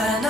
para nada.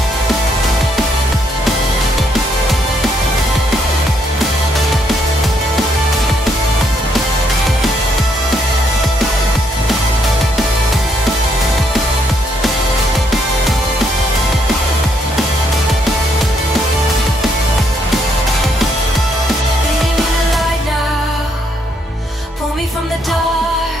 pull me from the dark.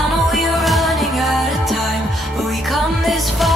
I know we are running out of time, but we come this far.